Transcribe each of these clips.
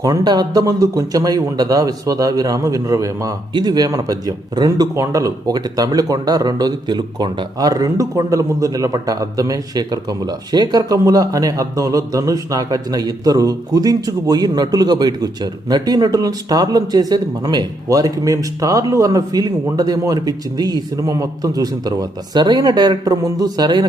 కొండ అద్దమందు కొంచెమై ఉండదా విశ్వదావిరామ వినురవేమ? ఇది వేమన పద్యం. రెండు కొండలు ఒకటి తమిళ కొండ రెండోది తెలుగు కొండ. ఆ రెండు కొండల ముందు నిలబడ్డ అద్దమే శేఖర్ కమ్ముల. శేఖర్ కమ్ముల అనే అద్దంలో ధనుష్ నాగార్జున ఇద్దరు కుదించుకుపోయి నటులుగా బయటకు వచ్చారు నటీ నటులను స్టార్లను చేసేది మనమే. వారికి మేము స్టార్లు అన్న ఫీలింగ్ ఉండదేమో అనిపించింది ఈ సినిమా మొత్తం చూసిన తర్వాత. సరైన డైరెక్టర్ ముందు సరైన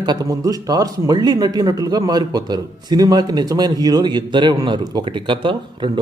కథ ముందు స్టార్స్ మళ్ళీ నటీ నటులుగా మారిపోతారు. సినిమాకి నిజమైన హీరోలు ఇద్దరే ఉన్నారు. ఒకటి కథ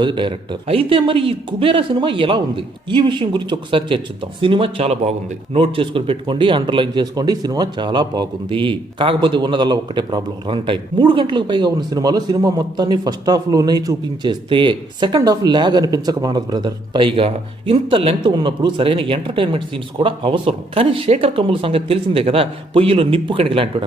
రెండోది డైరెక్టర్. అయితే మరి ఈ కుబేరా సినిమా ఎలా ఉంది? ఈ విషయం గురించి ఒకసారి చర్చిద్దాం. సినిమా చాలా బాగుంది. నోట్ చేసుకుని పెట్టుకోండి అండర్లైన్ చేసుకోండి సినిమా చాలా బాగుంది. కాకపోతే ఉన్నదల్లా ఒకటే ప్రాబ్లం రన్ టైం మూడు గంటలకు పైగా ఉన్న సినిమాలో సినిమా మొత్తాన్ని ఫస్ట్ హాఫ్లోనే చూపించేస్తే సెకండ్ హాఫ్ ల్యాగ్ అనిపించక మానదు బ్రదర్. పైగా ఇంత లెంగ్త్ ఉన్నప్పుడు సరైన ఎంటర్టైన్మెంట్ సీన్స్ కూడా అవసరం. కానీ శేఖర్ కమ్ముల సంగతి తెలిసిందే కదా పొయ్యిలో నిప్పు కణికి లాంటివాడు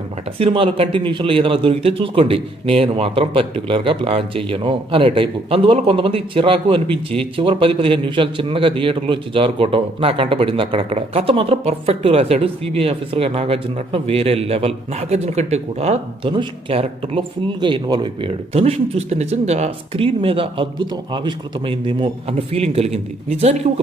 అనమాట సినిమాలో కంటిన్యూషన్లో ఏదైనా దొరికితే చూసుకోండి. నేను మాత్రం పర్టికులర్గా ప్లాన్ చెయ్యను అనే టైపు అందువల్ల కొంతమంది చిరాకు అనిపించి చివరి పది పదిహేను నిమిషాలు చిన్నగా థియేటర్లో వచ్చి జారుకోవటం నా కంటపడింది అక్కడక్కడ. కథ మాత్రం పర్ఫెక్ట్ రాశాడు సిబిఐ ఆఫీసర్గా నాగార్జున నటన వేరే లెవెల్ నాగార్జున కంటే కూడా ధనుష్ క్యారెక్టర్లో ఫుల్గా ఇన్వాల్వ్ అయిపోయాడు. ధనుష్ చూస్తే నిజంగా స్క్రీన్ మీద అద్భుతం ఆవిష్కృతమైందేమో అన్న ఫీలింగ్ కలిగింది. నిజానికి ఒక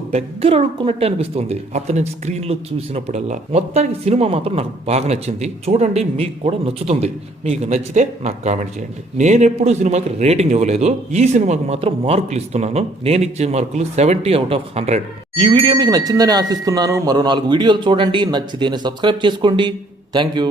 బెగ్గర అడుక్కున్నట్టే అనిపిస్తుంది. అతని స్క్రీన్లో చూసినప్పుడల్లా మొత్తానికి సినిమా మాత్రం నాకు బాగా నచ్చింది. చూడండి మీకు కూడా నచ్చుతుంది. మీకు నచ్చితే నాకు కామెంట్ చేయండి. నేనెప్పుడు సినిమాకి రేటింగ్ ఇవ్వలేదు. ఈ సినిమాకి మాత్రం మార్కులు ఇస్తున్నాను. నేను ఇచ్చే మార్కులు సెవెంటీ అవుట్ ఆఫ్ హండ్రెడ్. ఈ వీడియో మీకు నచ్చిందని ఆశిస్తున్నాను. మరో నాలుగు వీడియోలు చూడండి. నచ్చితేనే సబ్స్క్రైబ్ చేసుకోండి. Thank you.